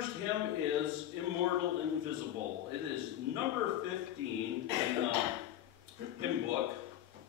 first hymn is Immortal Invisible. It is number 15 in the hymn book.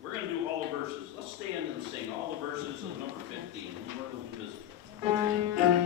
We're going to do all the verses. Let's stand and sing all the verses of number 15, Immortal Invisible.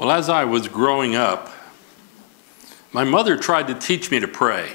Well, as I was growing up, my mother tried to teach me to pray,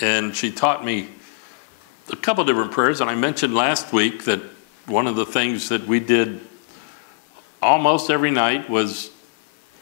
and she taught me a couple different prayers. And I mentioned last week that one of the things that we did almost every night was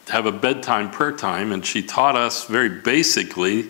have a bedtime prayer time, and she taught us very basically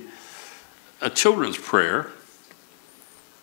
a children's prayer,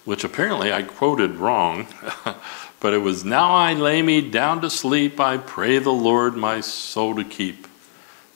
which apparently I quoted wrong. But it was, Now I lay me down to sleep, I pray the Lord my soul to keep.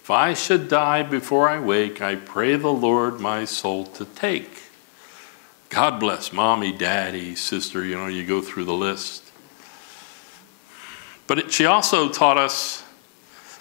If I should die before I wake, I pray the Lord my soul to take. God bless mommy, daddy, sister, you know, you go through the list. But it, she also taught us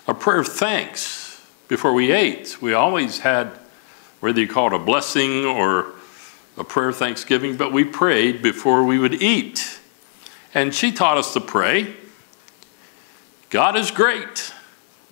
a prayer of thanks before we ate. We always had, whether you call it a blessing or a prayer thanksgiving, but we prayed before we would eat. And she taught us to pray God is great,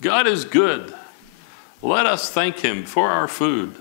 God is good. Let us thank him for our food.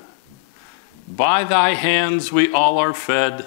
By thy hands we all are fed.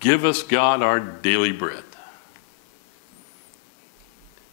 Give us, God, our daily bread.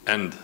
And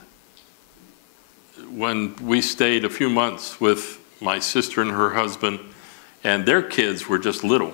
when we stayed a few months with my sister and her husband, and their kids were just little,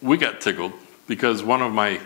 we got tickled because one of my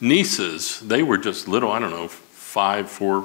nieces, they were just little, I don't know, five, four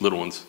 little ones.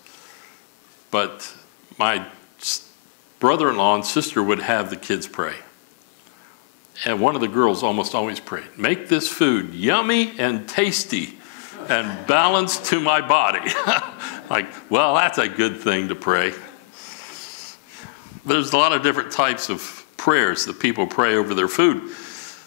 But my brother in law and sister would have the kids pray. And one of the girls almost always prayed Make this food yummy and tasty and balanced to my body. like, well, that's a good thing to pray. There's a lot of different types of prayers that people pray over their food.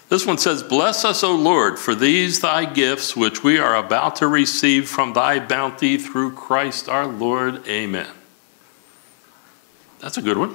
This one says, Bless us, O Lord, for these thy gifts which we are about to receive from thy bounty through Christ our Lord. Amen. That's a good one.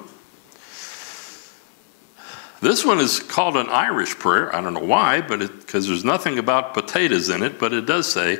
This one is called an Irish prayer. I don't know why, but because there's nothing about potatoes in it, but it does say,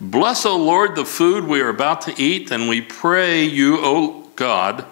Bless, O Lord, the food we are about to eat, and we pray you, O God,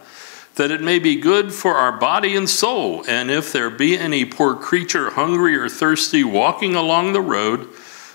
that it may be good for our body and soul. And if there be any poor creature hungry or thirsty walking along the road,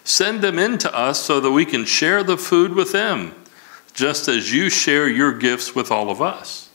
send them in to us so that we can share the food with them, just as you share your gifts with all of us.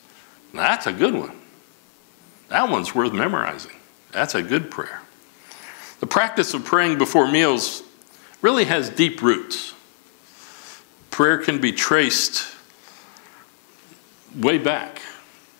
That's a good one. That one's worth memorizing. That's a good prayer. The practice of praying before meals really has deep roots. Prayer can be traced way back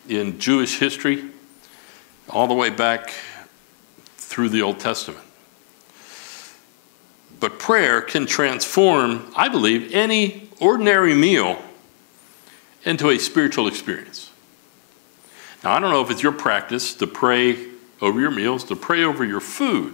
in Jewish history, all the way back through the Old Testament. But prayer can transform, I believe, any ordinary meal into a spiritual experience. Now, I don't know if it's your practice to pray over your meals, to pray over your food,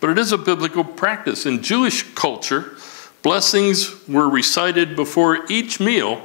but it is a biblical practice. In Jewish culture, blessings were recited before each meal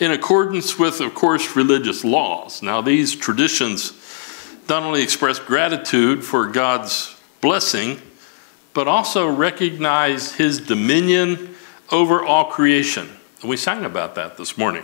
in accordance with, of course, religious laws. Now, these traditions not only express gratitude for God's blessing, but also recognize his dominion over all creation. And we sang about that this morning.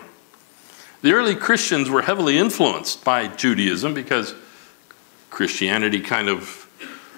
The early Christians were heavily influenced by Judaism because Christianity kind of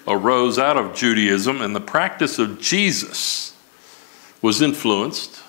arose out of Judaism, and the practice of Jesus was influenced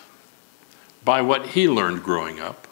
by what he learned growing up.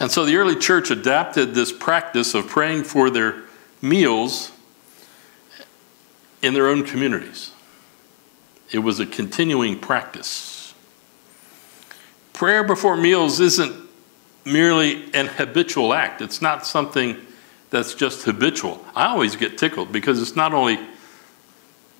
And so the early church adapted this practice of praying for their meals in their own communities. It was a continuing practice. Prayer before meals isn't merely an habitual act, it's not something that's just habitual. I always get tickled because it's not only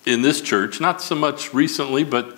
in this church, not so much recently, but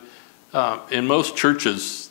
uh, in most churches,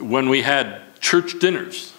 when we had church dinners,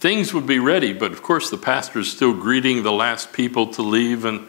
things would be ready, but of course the pastor is still greeting the last people to leave and,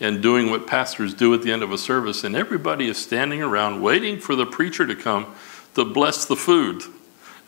and doing what pastors do at the end of a service, and everybody is standing around waiting for the preacher to come to bless the food.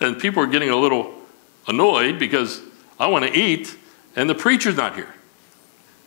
And people are getting a little annoyed because I want to eat, and the preacher's not here.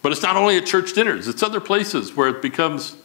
But it's not only at church dinners, it's other places where it becomes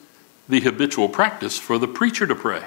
the habitual practice for the preacher to pray.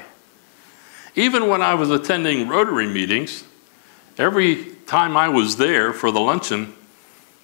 Even when I was attending Rotary meetings, every time I was there for the luncheon,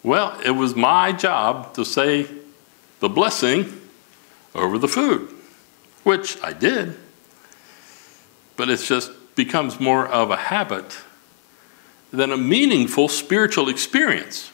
well, it was my job to say the blessing over the food, which I did. but it just becomes more of a habit than a meaningful spiritual experience.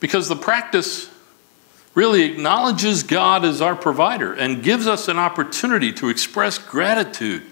Because the practice really acknowledges God as our provider and gives us an opportunity to express gratitude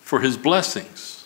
for his blessings.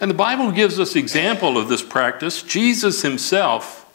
And the Bible gives us example of this practice. Jesus himself,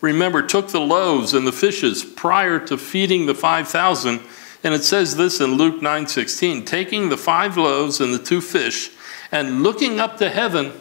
remember, took the loaves and the fishes prior to feeding the 5,000, and it says this in Luke 9:16, taking the five loaves and the two fish and looking up to heaven,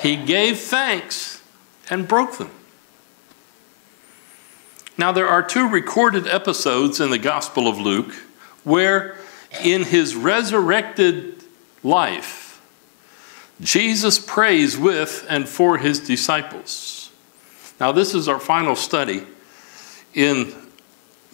he gave thanks and broke them. Now, there are two recorded episodes in the Gospel of Luke where, in his resurrected life, Jesus prays with and for his disciples. Now, this is our final study in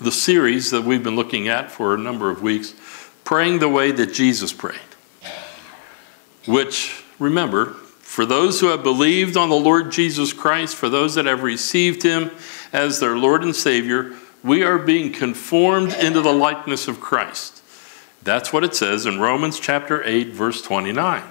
the series that we've been looking at for a number of weeks Praying the Way That Jesus Prayed, which, remember, for those who have believed on the Lord Jesus Christ, for those that have received him as their Lord and Savior, we are being conformed into the likeness of Christ. That's what it says in Romans chapter 8, verse 29.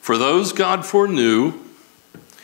For those God foreknew,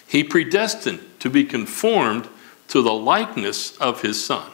he predestined to be conformed to the likeness of his Son.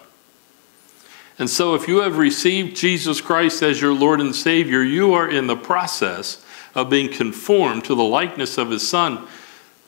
And so, if you have received Jesus Christ as your Lord and Savior, you are in the process of being conformed to the likeness of his Son.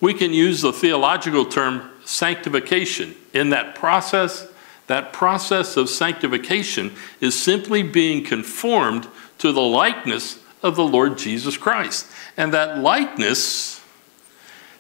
We can use the theological term sanctification. In that process, that process of sanctification is simply being conformed to the likeness of the Lord Jesus Christ. And that likeness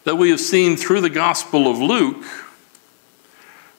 that we have seen through the Gospel of Luke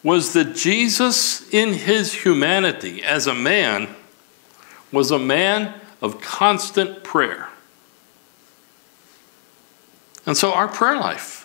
was that Jesus, in his humanity as a man, was a man of constant prayer. And so, our prayer life,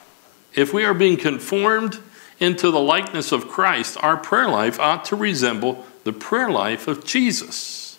if we are being conformed into the likeness of Christ, our prayer life ought to resemble the prayer life of Jesus.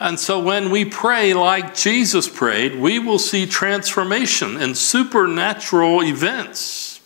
And so, when we pray like Jesus prayed, we will see transformation and supernatural events,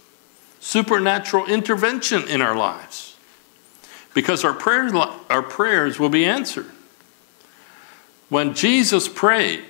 supernatural intervention in our lives, because our prayers, our prayers will be answered. When Jesus prayed,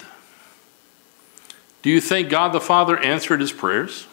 do you think God the Father answered his prayers?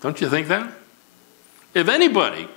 Don't you think that? If anybody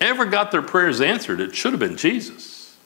ever got their prayers answered, it should have been Jesus.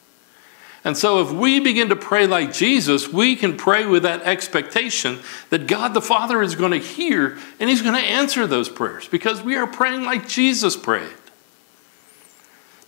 And so, if we begin to pray like Jesus, we can pray with that expectation that God the Father is going to hear and He's going to answer those prayers because we are praying like Jesus prayed.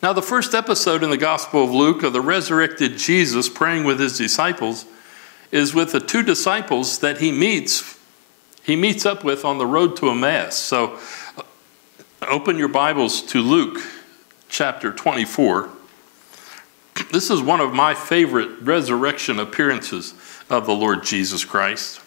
Now, the first episode in the Gospel of Luke of the resurrected Jesus praying with His disciples is with the two disciples that He meets he meets up with on the road to Emmaus. So uh, open your Bibles to Luke chapter 24. This is one of my favorite resurrection appearances of the Lord Jesus Christ.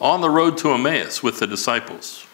On the road to Emmaus with the disciples.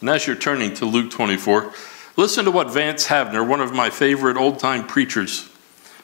And as you're turning to Luke 24, listen to what Vance Havner, one of my favorite old time preachers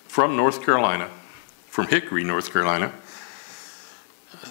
from North Carolina, from Hickory, North Carolina,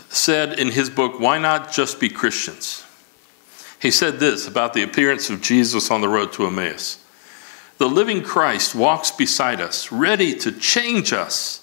said in his book, Why Not Just Be Christians? He said this about the appearance of Jesus on the road to Emmaus The living Christ walks beside us, ready to change us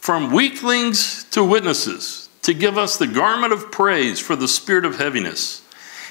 from weaklings to witnesses, to give us the garment of praise for the spirit of heaviness.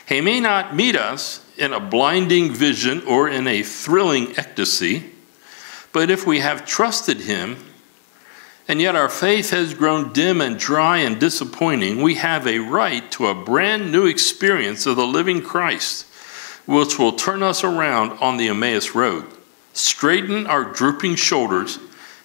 He may not meet us in a blinding vision or in a thrilling ecstasy, but if we have trusted him and yet our faith has grown dim and dry and disappointing, we have a right to a brand new experience of the living Christ, which will turn us around on the Emmaus road, straighten our drooping shoulders,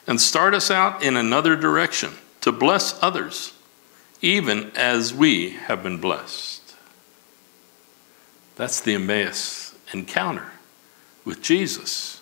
and start us out in another direction to bless others, even as we have been blessed. That's the Emmaus encounter with Jesus.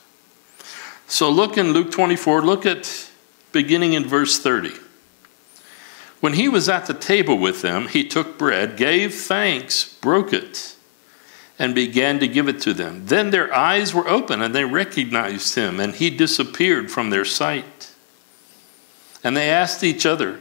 So look in Luke 24, look at beginning in verse 30. When he was at the table with them, he took bread, gave thanks, broke it, and began to give it to them. Then their eyes were open and they recognized him, and he disappeared from their sight. And they asked each other,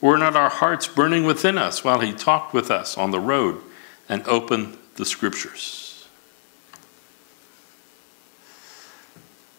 Were not our hearts burning within us while he talked with us on the road and opened the scriptures?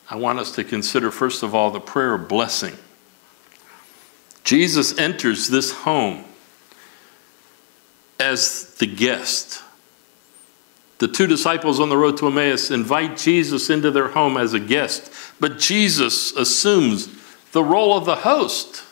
I want us to consider, first of all, the prayer of blessing. Jesus enters this home as the guest. The two disciples on the road to Emmaus invite Jesus into their home as a guest, but Jesus assumes the role of the host.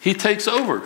He takes over,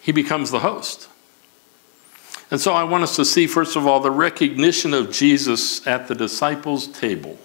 he becomes the host. And so I want us to see, first of all, the recognition of Jesus at the disciples' table.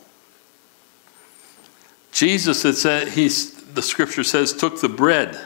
Jesus, it said, the scripture says, took the bread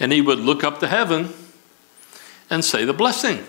and he would look up to heaven and say the blessing.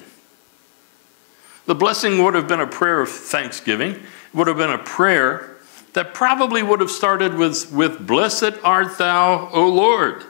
The blessing would have been a prayer of thanksgiving, it would have been a prayer that probably would have started with, with Blessed art thou, O Lord,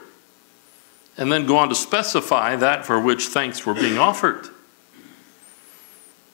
and then go on to specify that for which thanks were being offered.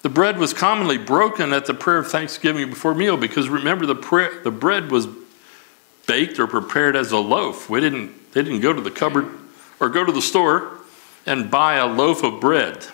The bread was commonly broken at the prayer of thanksgiving before meal because remember the, prayer, the bread was baked or prepared as a loaf. We didn't, they didn't go to the cupboard or go to the store and buy a loaf of bread,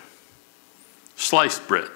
sliced bread.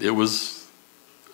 It was,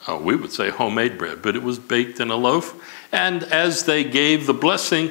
oh, we would say homemade bread, but it was baked in a loaf. And as they gave the blessing,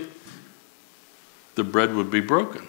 the bread would be broken.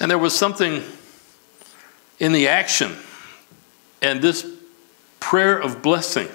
And there was something in the action and this prayer of blessing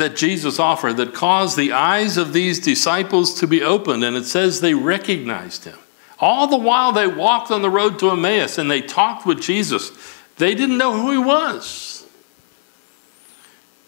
that Jesus offered that caused the eyes of these disciples to be opened. And it says they recognized him. All the while they walked on the road to Emmaus and they talked with Jesus, they didn't know who he was.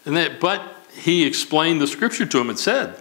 And they, but he explained the scripture to them and said,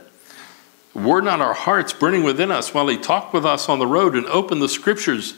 Were not our hearts burning within us while he talked with us on the road and opened the scriptures?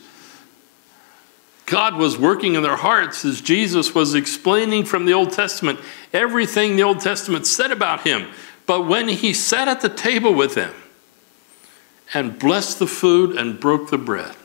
God was working in their hearts as Jesus was explaining from the Old Testament everything the Old Testament said about him. But when he sat at the table with them and blessed the food and broke the bread,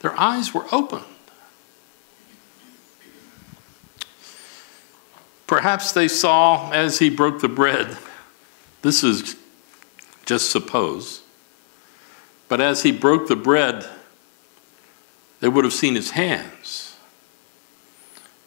their eyes were opened. Perhaps they saw as he broke the bread, this is just suppose, but as he broke the bread, they would have seen his hands.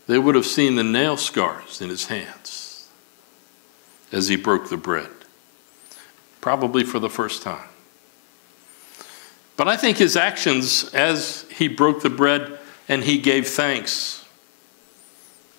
They would have seen the nail scars in his hands as he broke the bread, probably for the first time. But I think his actions as he broke the bread and he gave thanks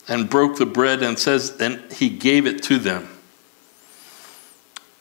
and broke the bread and says, and he gave it to them.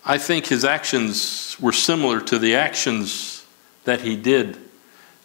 I think his actions were similar to the actions that he did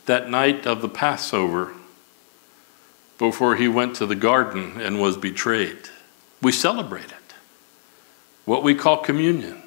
that night of the Passover before he went to the garden and was betrayed. We celebrate it, what we call communion,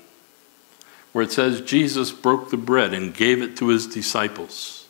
where it says Jesus broke the bread and gave it to his disciples.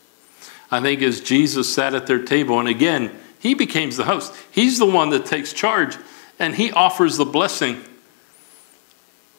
I think as Jesus sat at their table, and again, he becomes the host. He's the one that takes charge, and he offers the blessing,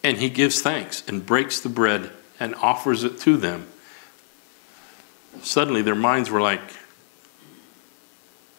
and he gives thanks and breaks the bread and offers it to them suddenly their minds were like,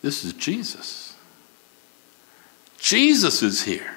this is Jesus. Jesus is here.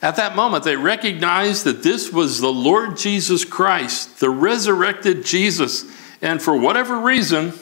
At that moment, they recognized that this was the Lord Jesus Christ, the resurrected Jesus. And for whatever reason,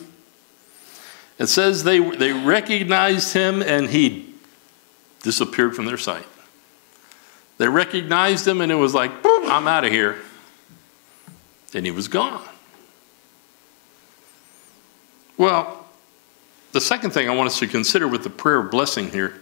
it says they, they recognized him and he disappeared from their sight. They recognized him and it was like, I'm out of here. And he was gone. Well, the second thing I want us to consider with the prayer of blessing here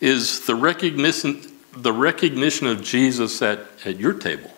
is the recognition, the recognition of Jesus at, at your table,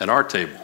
at our table.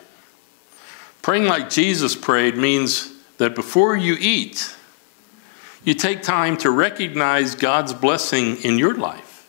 Praying like Jesus prayed means that before you eat, you take time to recognize God's blessing in your life.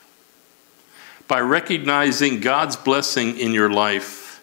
By recognizing God's blessing in your life,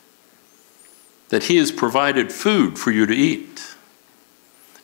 that He has provided food for you to eat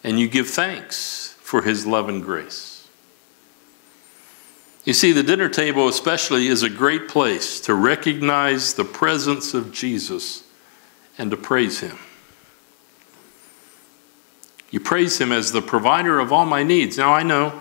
and you give thanks for his love and grace. You see, the dinner table, especially, is a great place to recognize the presence of Jesus and to praise him. You praise him as the provider of all my needs. Now, I know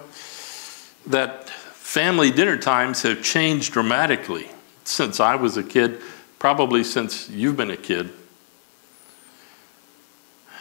that family dinner times have changed dramatically since I was a kid, probably since you've been a kid.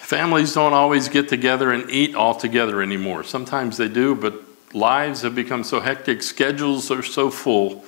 Families don't always get together and eat all together anymore. Sometimes they do, but lives have become so hectic, schedules are so full.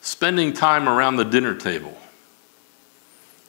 Spending time around the dinner table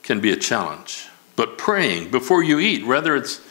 can be a challenge. But praying before you eat, whether it's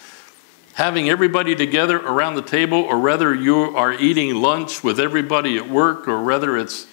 having everybody together around the table, or whether you are eating lunch with everybody at work, or whether it's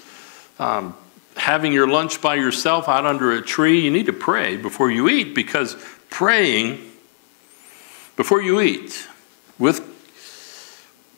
um, having your lunch by yourself out under a tree, you need to pray before you eat because praying before you eat with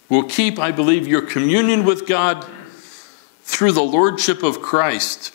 will keep, I believe, your communion with God through the Lordship of Christ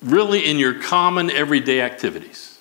really in your common everyday activities.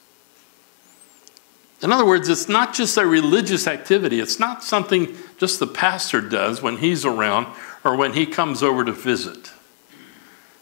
In other words, it's not just a religious activity, it's not something just the pastor does when he's around or when he comes over to visit.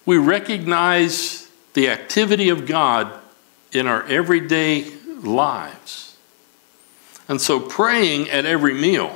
We recognize the activity of God in our everyday lives. And so praying at every meal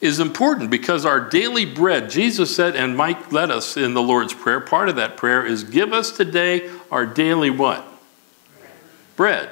is important because our daily bread, Jesus said, and Mike led us in the Lord's Prayer, part of that prayer is give us today our daily what? Bread.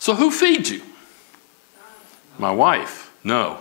So who feeds you? My wife. No,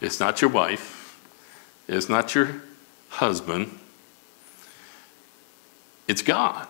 it's not your wife. It's not your husband. It's God.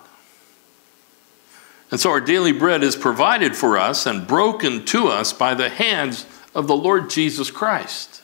And so our daily bread is provided for us and broken to us by the hands of the Lord Jesus Christ.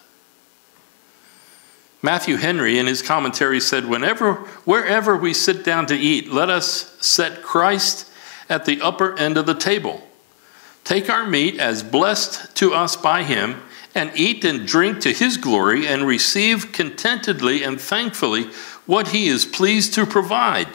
Matthew Henry, in his commentary, said, Whenever, wherever we sit down to eat, let us set Christ at the upper end of the table. Take our meat as blessed to us by him, and eat and drink to his glory, and receive contentedly and thankfully what he is pleased to provide.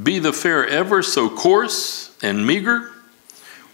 Be the fare ever so coarse and meager,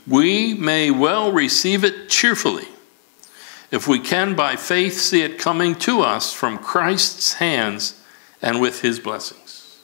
we may well receive it cheerfully if we can by faith see it coming to us from Christ's hands and with his blessings.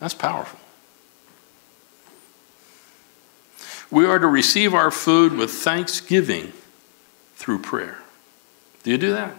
That's powerful. We are to receive our food with thanksgiving through prayer. Do you do that?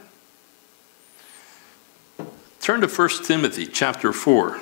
Turn to 1 Timothy chapter 4.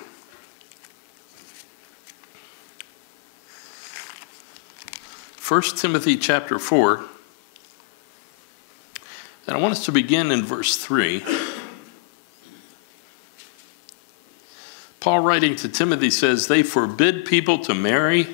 1 Timothy chapter 4. And I want us to begin in verse 3. Paul, writing to Timothy, says, They forbid people to marry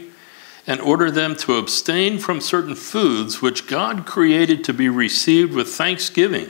and order them to abstain from certain foods which God created to be received with thanksgiving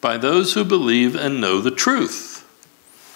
by those who believe and know the truth.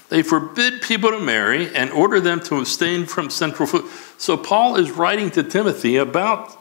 They forbid people to marry and order them to abstain from central food. So, Paul is writing to Timothy about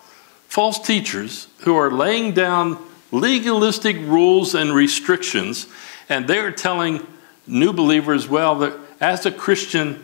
false teachers who are laying down legalistic rules and restrictions, and they're telling new believers, well, that as a Christian,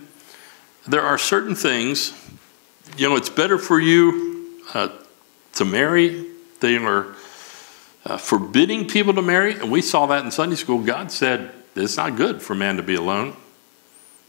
there are certain things, you know, it's better for you uh, to marry. They are uh, forbidding people to marry, and we saw that in Sunday school. God said it's not good for man to be alone.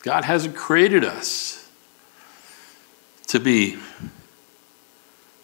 God hasn't created us to be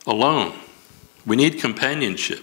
alone. We need companionship.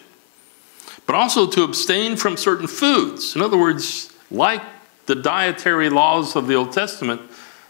But also to abstain from certain foods. In other words, like the dietary laws of the Old Testament,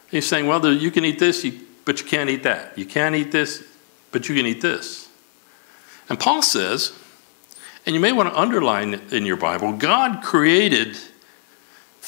he's saying, well, you can eat this, but you can't eat that. You can't eat this, but you can eat this. And Paul says, and you may want to underline in your Bible, God created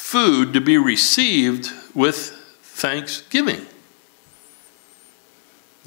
food to be received with thanksgiving.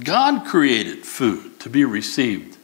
God created food to be received,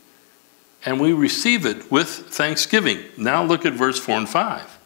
and we receive it with thanksgiving. Now look at verse 4 and 5.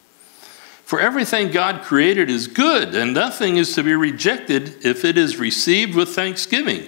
For everything God created is good, and nothing is to be rejected if it is received with thanksgiving,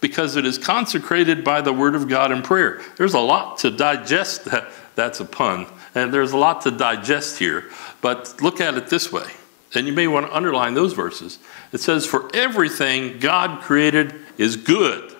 because it is consecrated by the word of God and prayer. There's a lot to digest. That's a pun. And there's a lot to digest here. But look at it this way. And you may want to underline those verses. It says, For everything God created is good.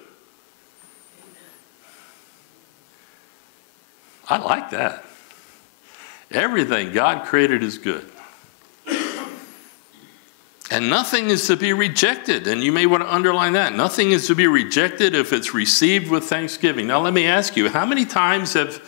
I like that. Everything God created is good. And nothing is to be rejected. And you may want to underline that. Nothing is to be rejected if it's received with thanksgiving. Now, let me ask you how many times have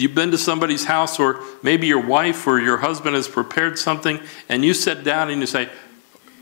You've been to somebody's house, or maybe your wife or your husband has prepared something, and you sit down and you say,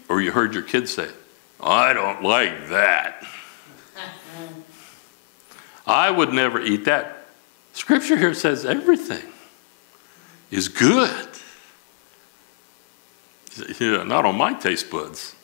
or you heard your kids say, I don't like that. I would never eat that. Scripture here says everything is good. Yeah, not on my taste buds.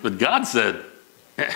But God said, eh,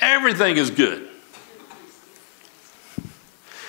everything is good.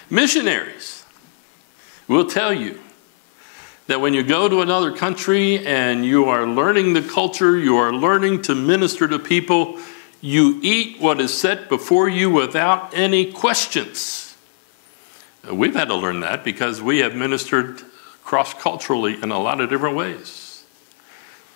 Missionaries will tell you that when you go to another country and you are learning the culture, you are learning to minister to people, you eat what is set before you without any questions. Uh, we've had to learn that because we have ministered cross culturally in a lot of different ways.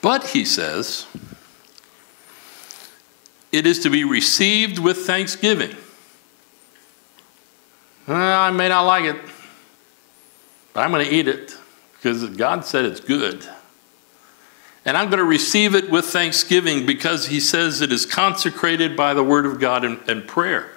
But, he says, it is to be received with thanksgiving. Uh, I may not like it, but I'm going to eat it because God said it's good. And I'm going to receive it with thanksgiving because He says it is consecrated by the Word of God and, and prayer.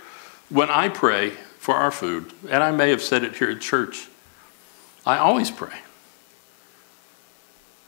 When I pray for our food, and I may have said it here at church, I always pray.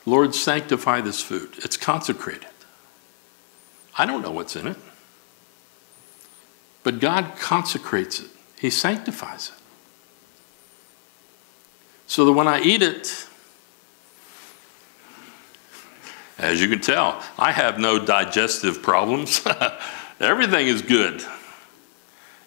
Lord, sanctify this food. It's consecrated. I don't know what's in it. But God consecrates it, He sanctifies it. So that when I eat it, as you can tell, I have no digestive problems. Everything is good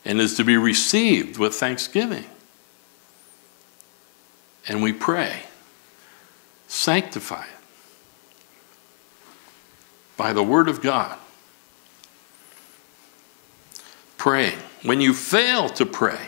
and is to be received with thanksgiving. And we pray, sanctify it by the Word of God. Praying. When you fail to pray,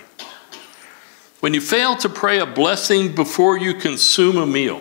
when you fail to pray a blessing before you consume a meal,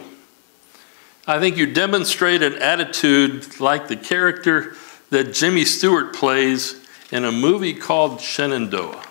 I think you demonstrate an attitude like the character that Jimmy Stewart plays in a movie called Shenandoah.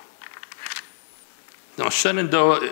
Now, Shenandoah,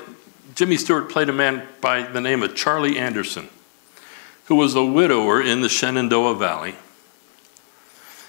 Jimmy Stewart played a man by the name of Charlie Anderson, who was a widower in the Shenandoah Valley.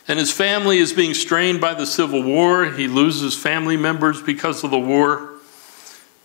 And his family is being strained by the Civil War. He loses family members because of the war.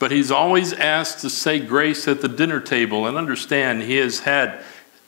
But he's always asked to say grace at the dinner table and understand he has had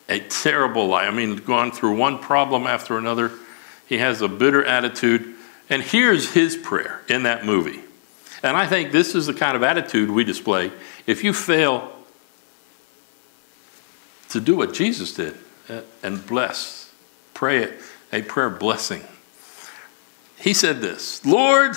a terrible life. I mean, gone through one problem after another. He has a bitter attitude. And here's his prayer in that movie. And I think this is the kind of attitude we display if you fail to do what Jesus did uh, and bless, pray a prayer blessing. He said this Lord,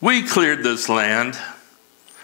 we cleared this land.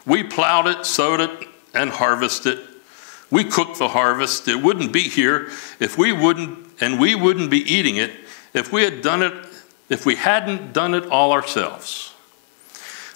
We plowed it, sowed it, and harvested it. We cooked the harvest. It wouldn't be here if we wouldn't, and we wouldn't be eating it if we had done it, if we hadn't done it all ourselves.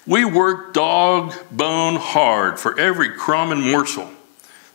We worked dog bone hard for every crumb and morsel.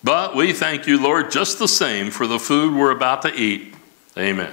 But we thank you, Lord, just the same for the food we're about to eat. Amen.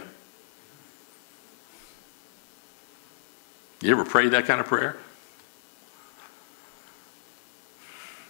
You ever prayed that kind of prayer?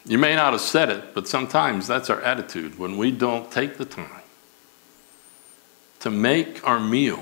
You may not have said it, but sometimes that's our attitude when we don't take the time to make our meal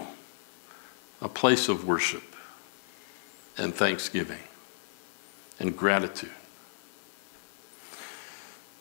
a place of worship and thanksgiving and gratitude.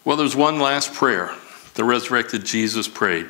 Well, there's one last prayer the resurrected Jesus prayed,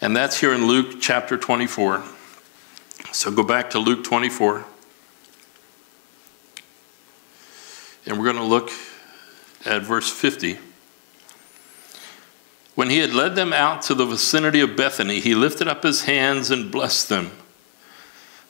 and that's here in Luke chapter 24. So go back to Luke 24. And we're going to look at verse 50. When he had led them out to the vicinity of Bethany, he lifted up his hands and blessed them.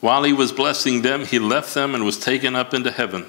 While he was blessing them, he left them and was taken up into heaven.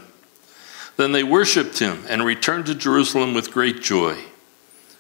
Then they worshiped him and returned to Jerusalem with great joy.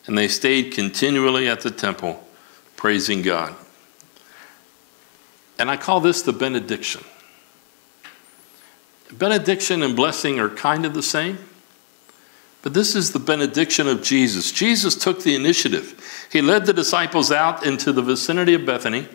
And they stayed continually at the temple, praising God. And I call this the benediction. Benediction and blessing are kind of the same. But this is the benediction of Jesus. Jesus took the initiative. He led the disciples out into the vicinity of Bethany.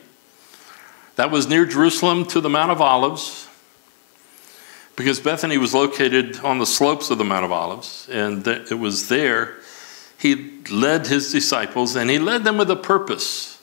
That was near Jerusalem to the Mount of Olives, because Bethany was located on the slopes of the Mount of Olives, and it was there he led his disciples, and he led them with a purpose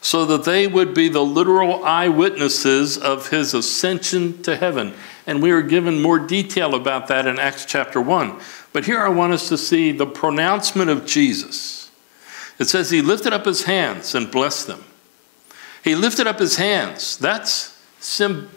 so that they would be the literal eyewitnesses of his ascension to heaven. And we are given more detail about that in Acts chapter 1. But here I want us to see the pronouncement of Jesus. It says he lifted up his hands and blessed them. He lifted up his hands. That's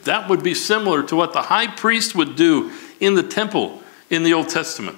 that would be similar to what the high priest would do in the temple in the Old Testament.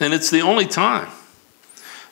And it's the only time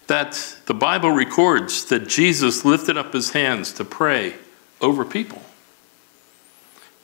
that the Bible records that Jesus lifted up his hands to pray over people.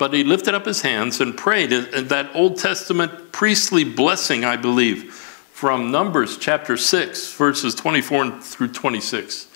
But he lifted up his hands and prayed. That Old Testament priestly blessing, I believe, from Numbers chapter 6, verses 24 through 26,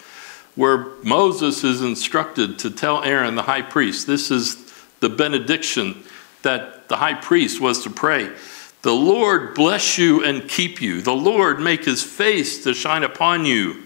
where Moses is instructed to tell Aaron, the high priest, this is the benediction that the high priest was to pray. The Lord bless you and keep you. The Lord make his face to shine upon you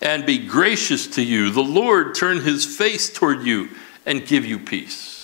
and be gracious to you. The Lord turn his face toward you and give you peace.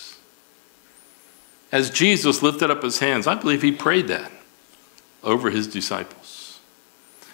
As Jesus lifted up his hands, I believe he prayed that over his disciples.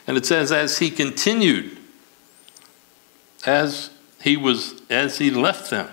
And it says, as he continued, as he was, as he left them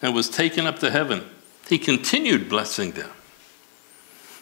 and was taken up to heaven, he continued blessing them.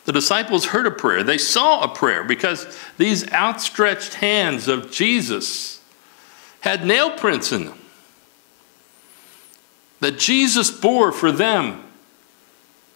The disciples heard a prayer. They saw a prayer because these outstretched hands of Jesus had nail prints in them that Jesus bore for them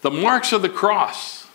the marks of the cross.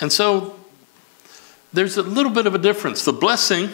And so there's a little bit of a difference. The blessing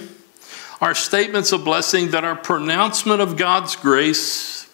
are statements of blessing that are pronouncement of God's grace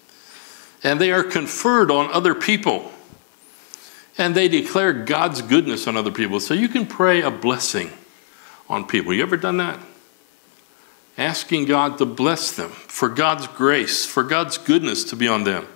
and they are conferred on other people and they declare God's goodness on other people. So you can pray a blessing on people. You ever done that? Asking God to bless them, for God's grace, for God's goodness to be on them.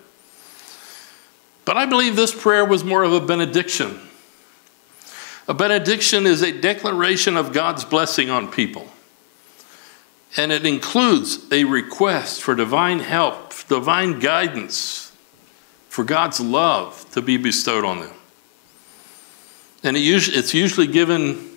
But I believe this prayer was more of a benediction. A benediction is a declaration of God's blessing on people. And it includes a request for divine help, divine guidance, for God's love to be bestowed on them. And it usually, it's usually given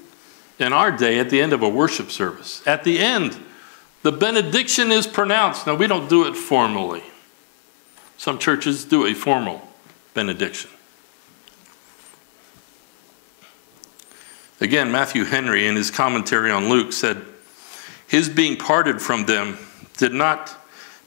in our day at the end of a worship service. At the end, the benediction is pronounced. Now, we don't do it formally. Some churches do a formal benediction. Again, Matthew Henry, in his commentary on Luke, said, His being parted from them did not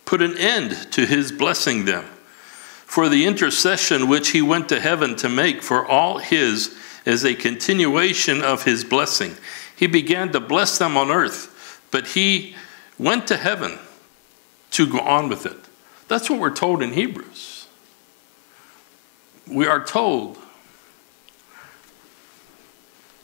put an end to his blessing them. For the intercession which he went to heaven to make for all his is a continuation of his blessing. He began to bless them on earth, but he went to heaven to go on with it. That's what we're told in Hebrews. We are told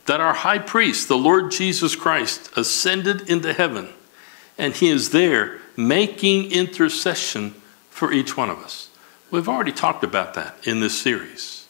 that our high priest, the Lord Jesus Christ, ascended into heaven, and he is there making intercession for each one of us. We've already talked about that in this series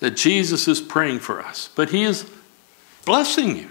that Jesus is praying for us, but He is blessing you.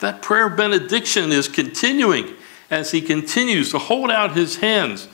That prayer benediction is continuing as He continues to hold out His hands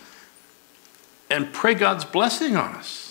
and pray God's blessing on us.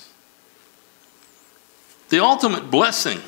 The ultimate blessing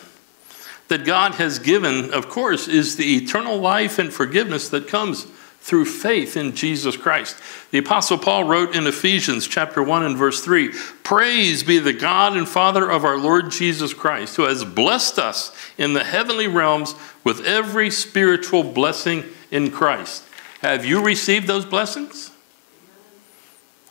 that God has given, of course, is the eternal life and forgiveness that comes through faith in Jesus Christ. The apostle Paul wrote in Ephesians chapter 1 and verse 3, "Praise be the God and Father of our Lord Jesus Christ, who has blessed us in the heavenly realms with every spiritual blessing in Christ." Have you received those blessings?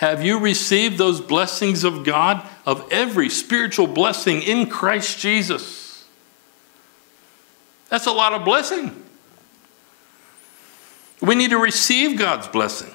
Have you received those blessings of God of every spiritual blessing in Christ Jesus? That's a lot of blessing. We need to receive God's blessing.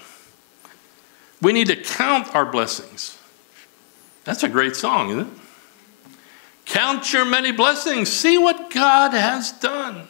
We need to count our blessings. That's a great song, isn't it? Count your many blessings. See what God has done.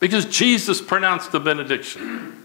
Because Jesus pronounced the benediction.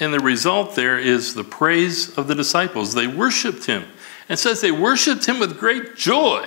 And the result there is the praise of the disciples. They worshiped him. And says they worshiped him with great joy.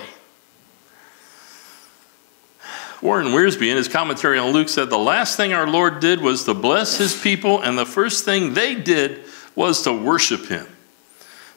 Warren Wiersbe, in his commentary on Luke, said the last thing our Lord did was to bless his people, and the first thing they did was to worship him.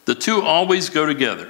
The two always go together.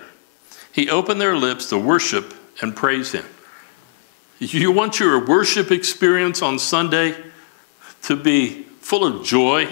He opened their lips to worship and praise him. You want your worship experience on Sunday to be full of joy?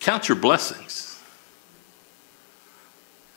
Count your blessings.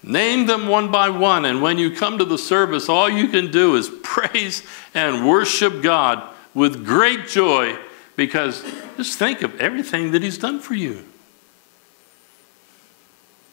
Name them one by one, and when you come to the service, all you can do is praise and worship God with great joy because just think of everything that He's done for you.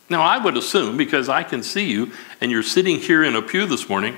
Now, I would assume, because I can see you and you're sitting here in a pew this morning,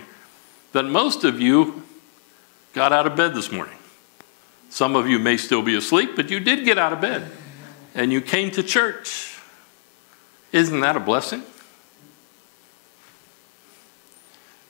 that most of you got out of bed this morning. Some of you may still be asleep, but you did get out of bed and you came to church. Isn't that a blessing?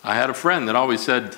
I had a friend that always said,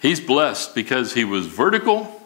he's blessed because he was vertical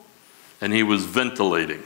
and he was ventilating.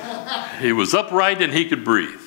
he was upright and he could breathe.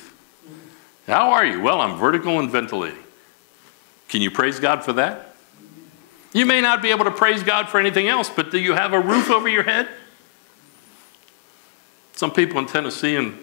How are you? Well, I'm vertical and ventilating. Can you praise God for that? You may not be able to praise God for anything else, but do you have a roof over your head? Some people in Tennessee and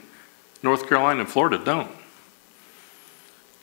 North Carolina and Florida don't.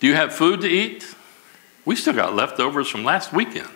Do you have food to eat? We still got leftovers from last weekend.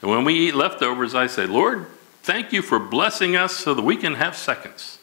And when we eat leftovers, I say, Lord, thank you for blessing us so that we can have seconds.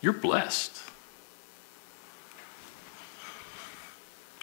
You're blessed.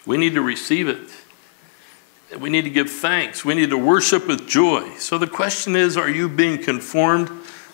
We need to receive it. We need to give thanks. We need to worship with joy. So the question is are you being conformed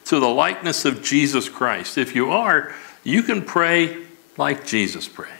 to the likeness of Jesus Christ? If you are, you can pray like Jesus prayed.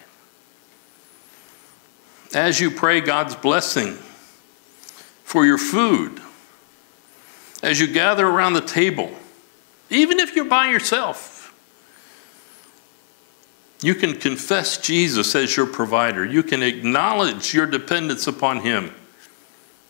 As you pray God's blessing for your food, as you gather around the table, even if you're by yourself, you can confess Jesus as your provider. You can acknowledge your dependence upon Him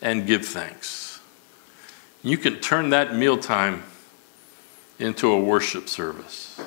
and give thanks. You can turn that mealtime into a worship service.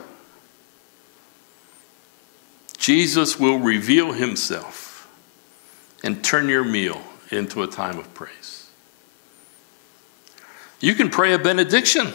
Jesus will reveal Himself and turn your meal into a time of praise. You can pray a benediction.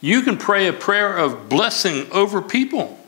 You can pray a prayer of blessing over people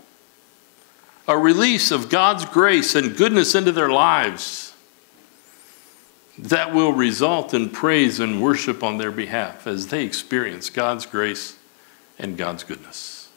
a release of God's grace and goodness into their lives that will result in praise and worship on their behalf as they experience God's grace and God's goodness.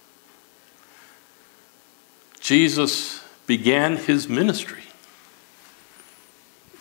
Jesus began his ministry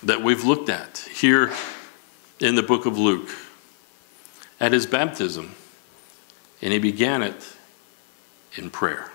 that we've looked at here in the book of Luke at his baptism, and he began it in prayer.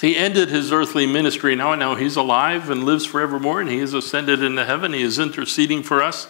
He ended his earthly ministry. Now I know he's alive and lives forevermore, and he has ascended into heaven. He is interceding for us,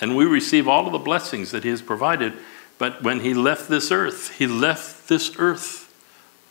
and we receive all of the blessings that he has provided. But when he left this earth, he left this earth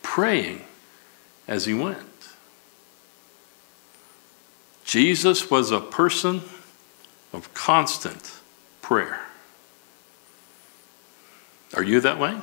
praying as he went. Jesus was a person of constant prayer. Are you that way?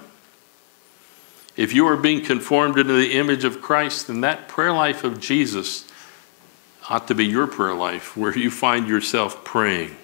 If you are being conformed into the image of Christ, then that prayer life of Jesus ought to be your prayer life where you find yourself praying,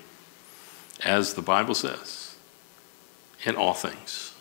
as the Bible says, in all things.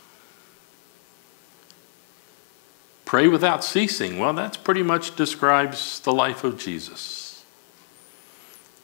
Pray without ceasing. Well, that pretty much describes the life of Jesus.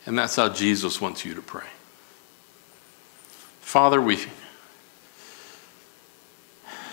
And that's how Jesus wants you to pray. Father, we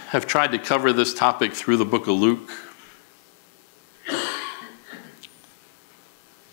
have tried to cover this topic through the book of Luke.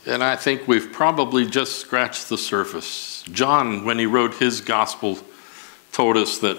And I think we've probably just scratched the surface. John, when he wrote his gospel, told us that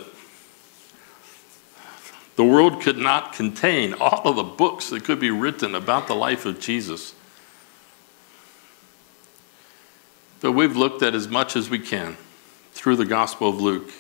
the world could not contain all of the books that could be written about the life of Jesus. But we've looked at as much as we can through the Gospel of Luke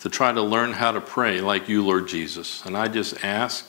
to try to learn how to pray like you, Lord Jesus. And I just ask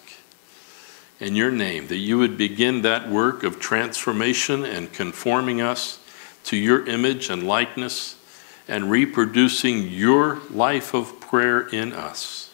in your name that you would begin that work of transformation and conforming us to your image and likeness and reproducing your life of prayer in us.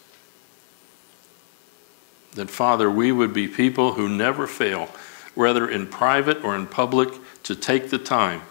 That, Father, we would be people who never fail, whether in private or in public, to take the time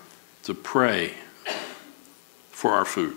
to pray for our food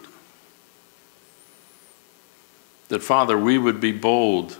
that, Father, we would be bold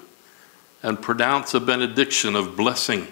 and pronounce a benediction of blessing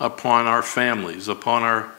upon our families, upon our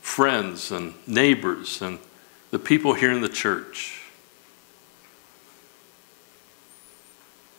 friends and neighbors and the people here in the church.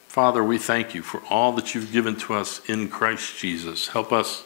Father, we thank you for all that you've given to us in Christ Jesus. Help us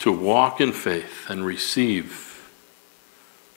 to walk in faith and receive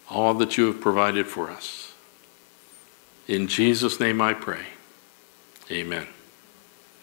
all that you have provided for us. In Jesus' name I pray. Amen.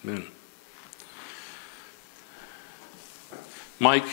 Amen. Mike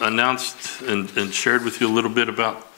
announced and, and shared with you a little bit about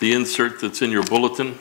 the insert that's in your bulletin.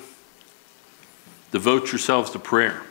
Devote yourselves to prayer.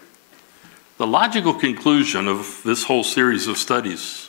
The logical conclusion of this whole series of studies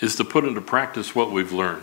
is to put into practice what we've learned.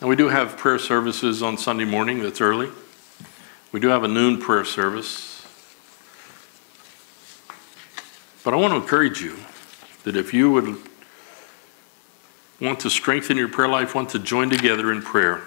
And we do have prayer services on Sunday morning, that's early. We do have a noon prayer service But I want to encourage you that if you would want to strengthen your prayer life, want to join together in prayer,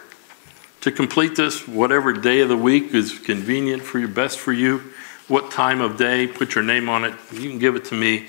to complete this, whatever day of the week is convenient for you, best for you, what time of day, put your name on it. You can give it to me,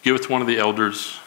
give it to one of the elders,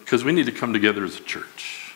because we need to come together as a church.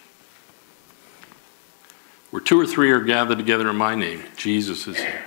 Where two or three are gathered together in my name, Jesus is here.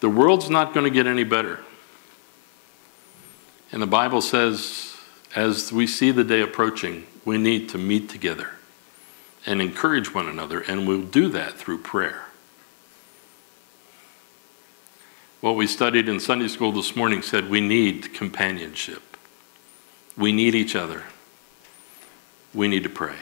The world's not going to get any better. And the Bible says, as we see the day approaching, we need to meet together and encourage one another, and we'll do that through prayer. What we studied in Sunday school this morning said we need companionship. We need each other. We need to pray.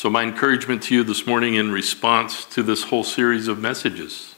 So, my encouragement to you this morning in response to this whole series of messages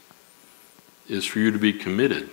is for you to be committed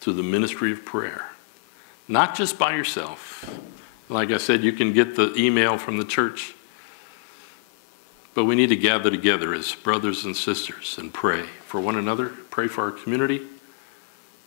to the ministry of prayer, not just by yourself. Like I said, you can get the email from the church, but we need to gather together as brothers and sisters and pray for one another, pray for our community,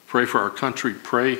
pray for our country, pray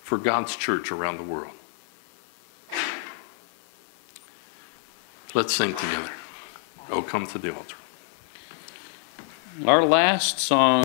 for God's church around the world. Let's sing together. Oh, come to the altar. Our last song.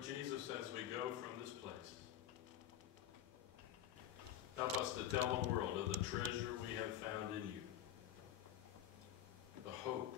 Lord Jesus, as we go from this place, help us to tell the world of the treasure we have found in you. The hope,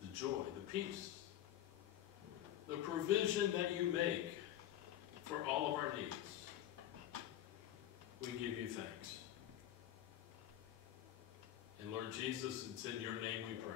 the joy, the peace, the provision that you make for all of our needs. We give you thanks. And Lord Jesus, it's in your name we pray.